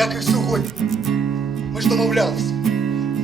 Ніяких сьогодні. Ми ж домовлялися.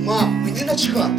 Мам, мені начхати.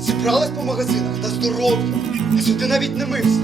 Зібралась по магазинах на здоров'я. А сюди навіть не мився.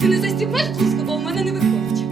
Ти не застібнеш блузку, бо в мене не виходить.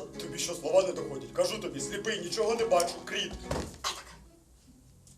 Що? Тобі що слова не доходять? Кажу тобі, сліпий, нічого не бачу, кріт.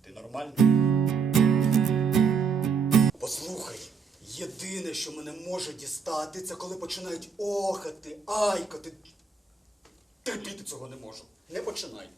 Ти нормальний? Послухай, єдине, що мене може дістати, це коли починають охати, айкати. Терпіти цього не можу. Не починай.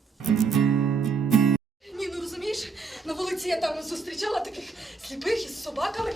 Ні, ну розумієш, на вулиці я там зустрічала таких сліпих із собаками.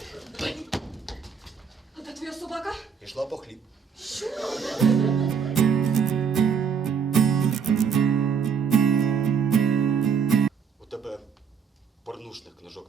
А де твоя собака? Пішла по хліб. Що?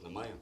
Порнушних книжок немає?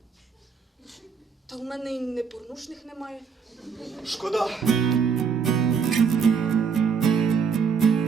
Та в мене і не порнушних немає. Шкода.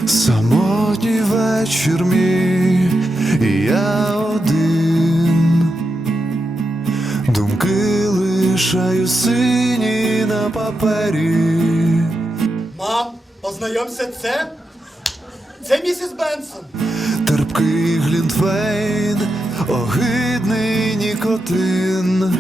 Самотній вечір мій, і я один. Думки лишаю сині на папері. Мам, познайомся, це. Це місіс Бенсон. Терпкий глінтвейн, огидний нікотин.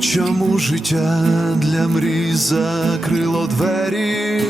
Чому життя для мрій закрило двері?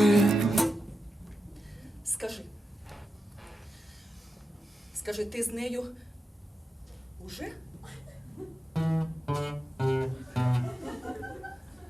Скажи. Скажи, ти з нею уже?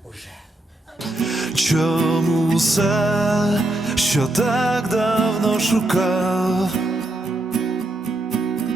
Уже. Чому все, що так давно шукав,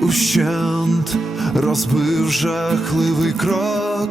ущент розбив жахливий крок?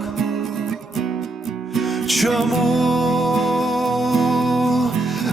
Чому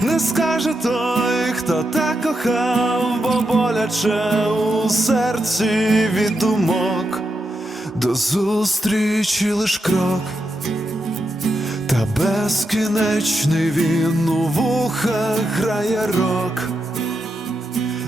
не скаже той, хто так кохав, бо боляче у серці від думок, до зустрічі лиш крок. Та безкінечний він у вухах грає рок,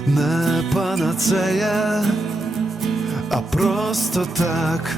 не панацея, а просто так.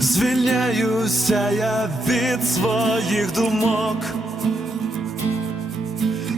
Звільняюся я від своїх думок,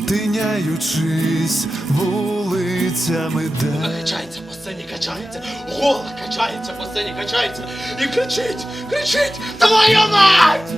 тиняючись вулицями, де качається по сцені, качається, гола качається по сцені, качається і кричить, кричить, твою мать!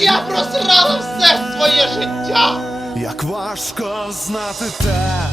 Я просрала все своє життя! Як важко знати те,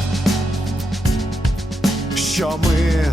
що ми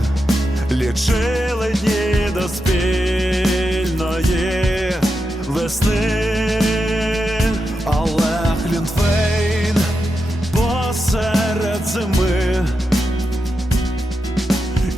лічили дні до спільної весни, але Глінтвейн посеред зими.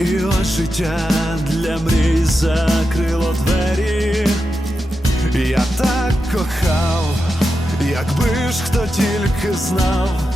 І ось життя для мрій закрило двері. Я так кохав, якби ж хто тільки знав,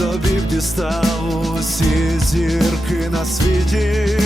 тобі б дістав усі зірки на світі.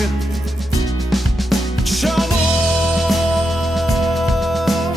Чому?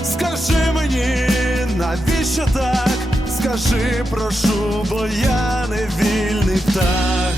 Скажи мені, навіщо так? Скажи, прошу, бо я не вільний птах.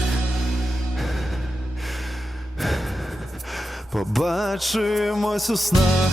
Побачимось у снах.